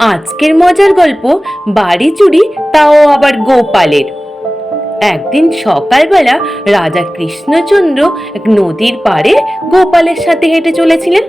আজকের মজার গল্প, বাড়ি চুরি, তাও আবার গোপালের। একদিন সকালবেলা রাজা কৃষ্ণচন্দ্র এক নদীর পাড়ে গোপালের সাথে হেঁটে চলেছিলেন।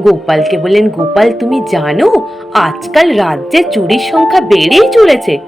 গোপালকে বললেন, গোপাল, তুমি জানো, আজকাল রাজ্যে চুরির সংখ্যা বেড়েই চলেছে।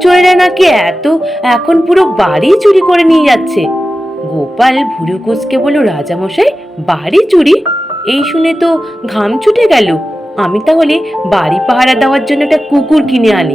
চোরেরা নাকি এত, এখন পুরো বাড়ি চুরি করে নিয়ে যাচ্ছে। গোপাল ভুরু কুচকে বলল, রাজামশাই, বাড়ি চুরি? এই শুনে তো ঘাম ছুটে গেল। আমি তাহলে বাড়ি পাহারা দেওয়ার জন্য একটা কুকুর কিনে আনি।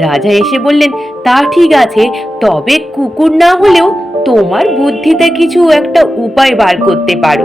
রাজা এসে বললেন, তা ঠিক আছে, তবে কুকুর না হলেও তোমার বুদ্ধিতে কিছু একটা উপায় বার করতে পারো।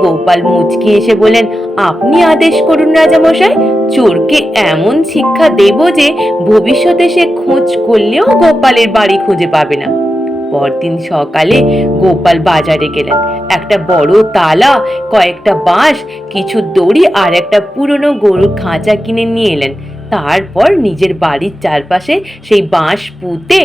গোপাল মুচকি এসে বললেন, আপনি আদেশ করুন রাজামশাই, চোরকে এমন শিক্ষা দেব যে ভবিষ্যতে সে খোঁজ করলেও গোপালের বাড়ি খুঁজে পাবে না। পরদিন সকালে গোপাল বাজারে গেলেন। একটা বড় তালা, কয়েকটা বাঁশ, কিছু দড়ি আর একটা পুরনো গরুর খাঁচা কিনে নিয়ে এলেন। তারপর নিজের বাড়ির চারপাশে সেই বাঁশ পুঁতে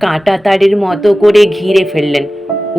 কাঁটা তারের মতো করে ঘিরে ফেললেন।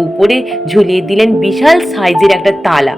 উপরে ঝুলিয়ে দিলেন বিশাল সাইজের একটা তালা।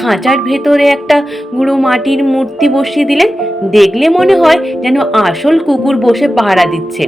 খাঁচার ভেতরে একটা গুঁড়ো মাটির মূর্তি বসিয়ে দিলেন। দেখলে মনে হয় যেন আসল কুকুর বসে পাহারা দিচ্ছে।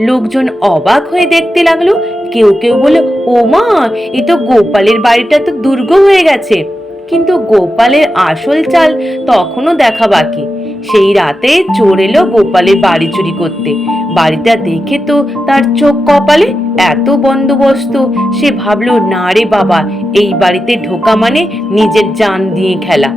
লোকজন অবাক হয়ে দেখতে লাগল। কেউ কেউ বলে ও মা এ তো গোপালের বাড়িটা তো দুর্গ হয়ে গেছে। কিন্তু গোপালের আসল চাল তখনও দেখা বাকি। সেই রাতে চোর এলো গোপালের বাড়ি চুরি করতে। বাড়িটা দেখে তো তার চোখ কপালে এত বন্দোবস্ত। সে ভাবলো, না রে বাবা, এই বাড়িতে ঢোকা মানে নিজের জান দিয়ে খেলা।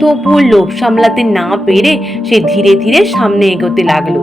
তবুও লোভ সামলাতে না পেরে সে ধীরে ধীরে সামনে এগোতে লাগল।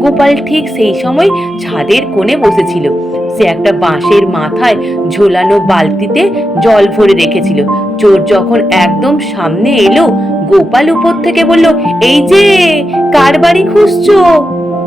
গোপাল ঠিক সেই সময় ছাদের কোণে বসেছিল। সে একটা বাঁশের মাথায় ঝোলানো বালতিতে জল ভরে রেখেছিল। চোর যখন একদম সামনে এলো, গোপাল উপর থেকে বলল, এই যে, কার বাড়ি খুঁজছো?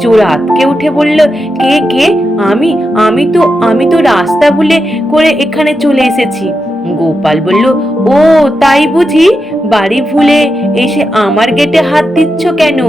চোর আতকে উঠে বলল, কে কে? আমি আমি তো আমি তো রাস্তা ভুলে করে এখানে চলে এসেছি। গোপাল বলল, ও, তাই বুঝি? বাড়ি ভুলে এসে আমার গেটে হাত দিচ্ছ কেন?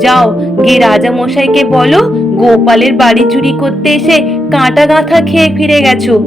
যাও গে রাজা মশাইকে বলো, গোপালের বাড়ি চুরি করতে এসে কাঁটা গাঁথা খেয়ে ফিরে গেছো।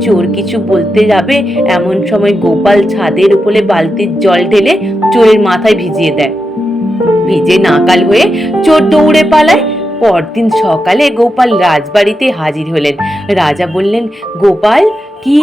চোর কিছু বলতে যাবে, এমন সময় গোপাল ছাদের উপরে বালতির জল ঢেলে চোরের মাথায় ভিজিয়ে দেয়। ভিজে নাকাল হয়ে চোর দৌড়ে পালায় পরদিন সকালে গোপাল রাজবাড়িতে হাজির হলেন। রাজা বললেন, গোপাল, কি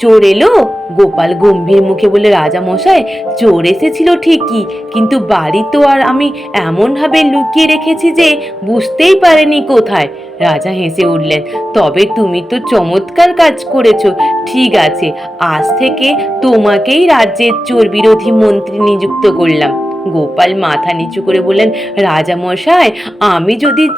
চোর এলো? গোপাল গম্ভীর মুখে বলে রাজা মশাই, চোর এসেছিল ঠিকই, কিন্তু বাড়ি তো আর আমি এমনভাবে লুকিয়ে রেখেছি যে বুঝতেই পারেনি কোথায়। রাজা হেসে উঠলেন, তবে তুমি তো চমৎকার কাজ করেছ, ঠিক আছে, আজ থেকে তোমাকেই রাজ্যের চোর বিরোধী মন্ত্রী নিযুক্ত করলাম। গোপাল মাথা নিচু করে বললেন, রাজামশাই, আমি যদি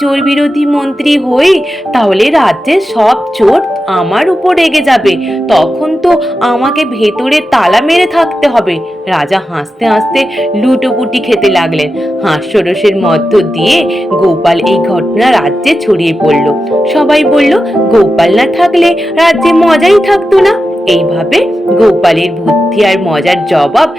চোর বিরোধী মন্ত্রী হই, তাহলে রাজ্যের সব চোর আমার উপর রেগে যাবে। তখন তো আমাকে ভেতরে তালা মেরে থাকতে হবে। রাজা হাসতে হাসতে লুটোপুটি খেতে লাগলেন। হাস্যরসের মধ্য দিয়ে গোপাল এই ঘটনা রাজ্যে ছড়িয়ে পড়ল। সবাই বলল, গোপাল না থাকলে রাজ্যে মজাই থাকতো না। এইভাবে গোপালের বুদ্ধি আর মজার জবাব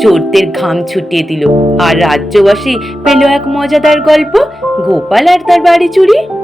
চোরদের ঘাম ছুটিয়ে দিল। আর রাজ্যবাসী পেল এক মজাদার গল্প, গোপাল আর তার বাড়ি চুরি।